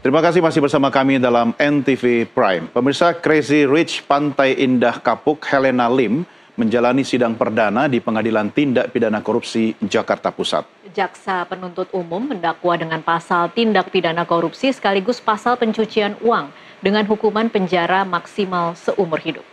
Terima kasih masih bersama kami dalam NTV Prime. Pemirsa Crazy Rich Pantai Indah Kapuk Helena Lim menjalani sidang perdana di Pengadilan Tindak Pidana Korupsi Jakarta Pusat. Jaksa penuntut umum mendakwa dengan pasal tindak pidana korupsi sekaligus pasal pencucian uang dengan hukuman penjara maksimal seumur hidup.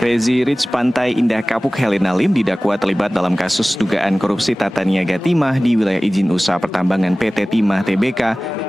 Crazy Rich Pantai Indah Kapuk Helena Lim didakwa terlibat dalam kasus dugaan korupsi tata niaga timah di wilayah izin usaha pertambangan PT Timah TBK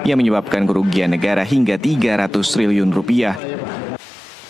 yang menyebabkan kerugian negara hingga 300 triliun rupiah.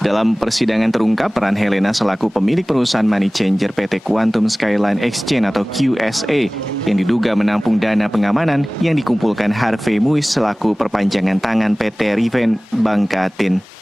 Dalam persidangan terungkap peran Helena selaku pemilik perusahaan money changer PT Quantum Skyline Exchange atau QSA yang diduga menampung dana pengamanan yang dikumpulkan Harvey Muiz selaku perpanjangan tangan PT Riven Bangkatin.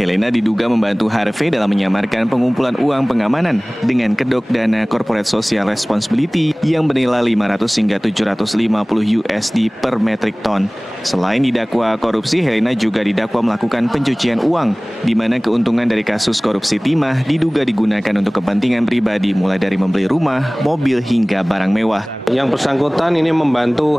Helena diduga membantu Harvey dalam menyamarkan pengumpulan uang pengamanan dengan kedok dana corporate social responsibility yang bernilai 500 hingga 750 USD per metric ton. Selain didakwa korupsi, Helena juga didakwa melakukan pencucian uang, di mana keuntungan dari kasus korupsi timah diduga digunakan untuk kepentingan pribadi, mulai dari membeli rumah, mobil, hingga barang mewah. Yang bersangkutan ini membantu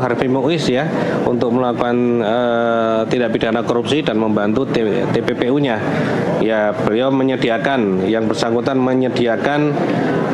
Harvey Muiz ya untuk melakukan uh, tidak pidana korupsi dan membantu TPPU-nya. Ya, beliau menyediakan, yang bersangkutan menyediakan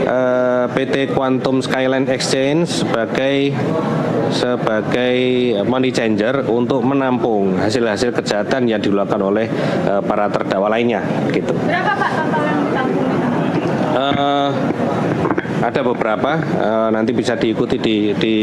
uh, eh, PT Quantum Skyline Exchange sebagai sebagai money changer untuk menampung hasil-hasil kejahatan yang dilakukan oleh uh, para terdakwa lainnya gitu. Berapa Pak? Ada beberapa uh, nanti bisa diikuti di, di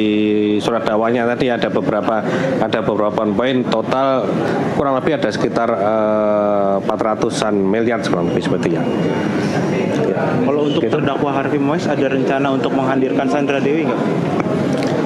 surat dakwanya tadi ada beberapa ada beberapa poin total kurang lebih ada sekitar uh, 400-an miliar kurang lebih seperti ya. Kalau untuk gitu. terdakwa Harvey Mois ada rencana untuk menghadirkan Sandra Dewi nggak?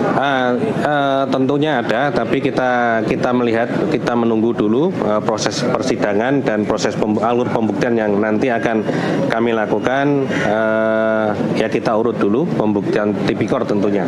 Uh, uh, tentunya ada, tapi kita kita melihat kita menunggu dulu uh, proses persidangan dan proses pem, alur pembuktian yang nanti akan kami lakukan. Uh, ya kita urut dulu pembuktian tipikor tentunya.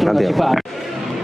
Nanti ya.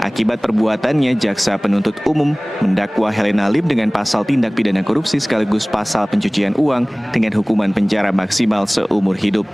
Akibat perbuatannya, jaksa penuntut umum mendakwa Helena Lim dengan pasal tindak pidana korupsi sekaligus pasal pencucian uang dengan hukuman penjara maksimal seumur hidup.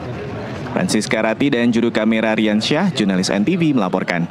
Francisca Rati dan juru kamera Rian Syah, jurnalis NTV melaporkan.